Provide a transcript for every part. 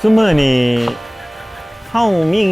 ซุมื้อนี่เฮามี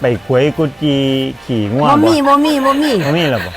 ไปขวยกุจีขี่ง่วบ่งบ่มีบ่มีบ่มีบ่มีแล้วบ่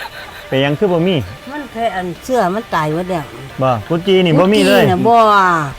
ไปยังคือบ่มีมันแค่อันเสื้อมันตายหมดแล้วบ่กุจีนี่บ่มีเลยกุฏิน่ะบ่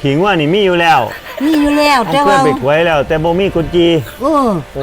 ขี่ง่วงนี่มีอยู่แล้ว มีอยู่แล้วเอาแต่เพื่อว่าไปขวยแล้ว แต่บ่มีกุจีเออโอ้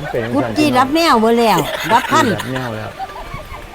มันเป็นจังกุซั่นจีรับแนวบ่แล้วรับพันรับแนวแล้ว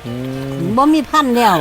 อืมบ่มีพันแล้ว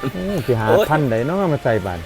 โอ้สิหาพันธุ์ใดเนาะมาใส่บาน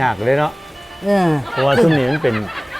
ยากเลยเนาะเออเพราะว่าซุมนี้มันเป็น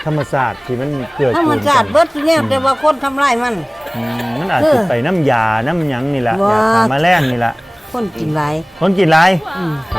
ธรรมชาติที่มันเกิดธรรมขึ้นชาติเบิดทุกแนวแต่ว่าคนทำลายมัน อืมมันอาจเอจะอไปน้ำยา น้ำหยังนี่แหละว่ายาฆ่าแมลงนี่แหละคนกินหลายคนกินไรอืมค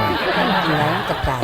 นกินหลายมันกระจาย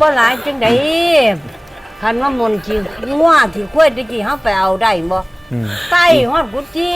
บ่หลายจังได๋คันว่ามนต์ที่งัวที่กล้วยตะกี้เฮาไปเอาได้บ่อืม ไต้ฮอดกุจี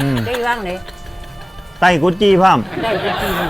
อืม ได้ว่างไหนไต้กุจีพร้อมได้กุจีมัน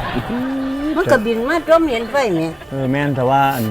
มันก็บินมาจมเห็นไฟแหม่เออแม่นแต่ว่าอัน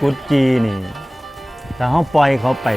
กุจีนี่ ถ้าเขาปล่อยเขาไป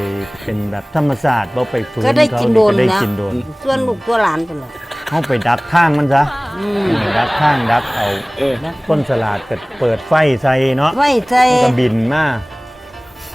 เป็นแบบธรรมชาติบ่ไปฝืนก็ได้กินโดนเขาก็ได้นะ กินโดนส่วนลูกตัวหลานพุ่นล่ะเขาไปดักทางมันซะอืมดักทางดักเอาเออต้นสลาดก็เปิดไฟใส่เนาะไว้ใจมันก็บินมา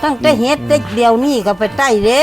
ตั้งแต่เฮ็ดแต่เดียวนี้ก็ไปใต้เด้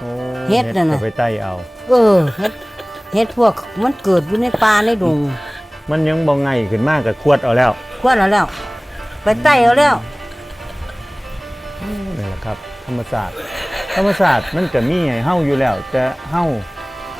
โอ้เฮ็ดน่ะนะ ก็ไปไต้เอา เออเฮ็ดเฮ็ดพวกมันเกิดอยู่ในป่าในดงมันยังบ่ไงขึ้นมากกับควดเอาแล้ว ควรเอาแล้ว ไปใต้เอาแล้ว นี่แหละครับ ธรรมศาสตร์ ธรรมศาสตร์มันก็มีให้เฮาอยู่แล้ว แต่เฮา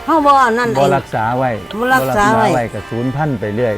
เฮาบ่อันนั่นบ่เองรักษาไว้บ่รักษาไว้ก็สูญพันธุ์ไปเรื่อย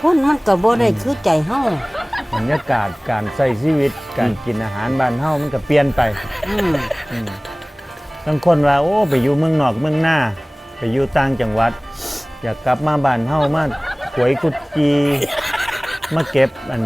คนมันก็บ่ได้คือใจเฮาบรรยากาศการใช้ชีวิตการกินอาหารบ้านเฮามันก็เปลี่ยนไปอืมอืมบางคนว่าโอ้ไปอยู่เมืองนอกเมืองหน้า ไปอยู่ต่างจังหวัด อยากกลับมาบ้านเฮามาหวยกุดจีมาเก็บอัน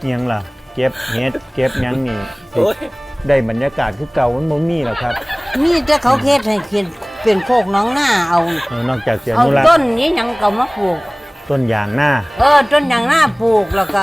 อิหยังล่ะ เก็บเห็ดเก็บหยังนี่โอ้ย ได้บรรยากาศคือเก่ามันบ่มีแล้วครับมีแต่เขาเฮ็ดให้เขียนเป็นโคกหน้องหน้าเอา เออนอกจากจะอเอานุรักษ์ต้นนี้หยังก็มาปลูก ต้นยางหน้าเออ ต้นหยังหน้าปลูกแล้วก็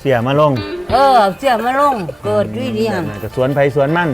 เสียมาลงเออเอาเสียมาลงเกิดด้วยดีหั่นก็สวนไผสวนมัน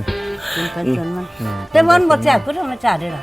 กินกันจนมัน อืม แต่มันบ่แซ่บคือธรรมชาติเด้อล่ะ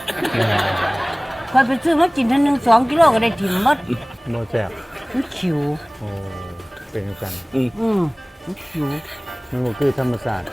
คอยไปซื้อมากินเทันหนึงสองกิโลก็ได้ถิ่มหมดบ่แซ่บมันขิว โอ้เป็นจังอืม มันขิวมันบ่คือธรรมศาสตร์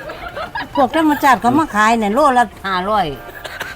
พวกธรรมชาติเขามาขายเนี่ยโลละห้าร้อย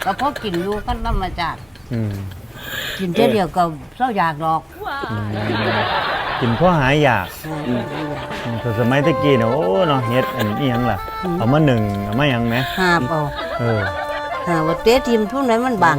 ก็พอกินอยู่กันธรรมชาติอืมกินเท่าเดียวก็เศร้าอยากดอกอืมกินเพราะหายอยากอืมแต่สมัยตะกี้เนี่ยโอ้เนาะเฮ็ดอันอีหยังล่ะ เอามาหนึ่งเอามาหยังไหมหาบเอาเออหาว่าเตะทีมทุนไหนมันบาง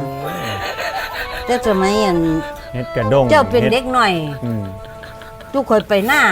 แต่สมัยอันเฮ็ดกระด้งเจ้าเป็นฮ็เด็กหน่อยอืมทุกคนไปหน้า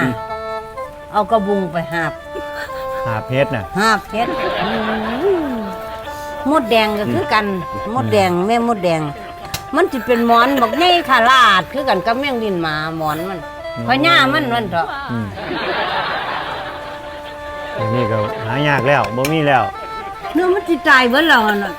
เอากระบุงไปหาบหาบเฮ็ดน่ะ หาบเพชรมดแดงก็คือกันมดแดงแม่มดแดง มันจะเป็นหมอนบอกไงขาลาดคือกันกับแมงดินหมาหมอนมันพญามันมันเถอะอืมเดี๋ยวนี้ก็หายากแล้วบ่มีแล้วเนื้อมันสิตายเบิดแล้วน่ะ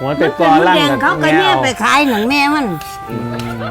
หัวมัแต่นกเป็นอมดล่างแดงกับเขาก็แม่เนี่ยเอาไปขายหนังแม่มัน อืม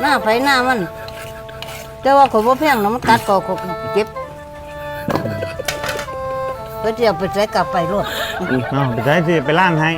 หน้าไผหน้ามัน แต่ว่าคนบ่แพงนะมันกัดก็ก็เจ็บก็จะเอาไปใส่กลับไปรถเอาไปใช้สิไปล่างให้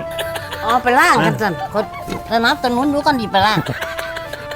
เอาไปล้างกันสั่นเขาสนับสนุนดูกันดีไปล้าง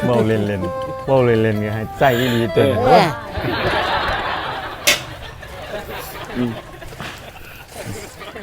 เว้าเล่นๆเว้าเล่นๆก็ให้ใส่อีหลีตัวนี้เออ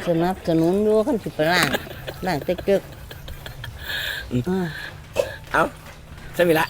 สนับสนุนดูกันสิไปล้างล้างเต็กๆอ่าเอาใช่ไหมละ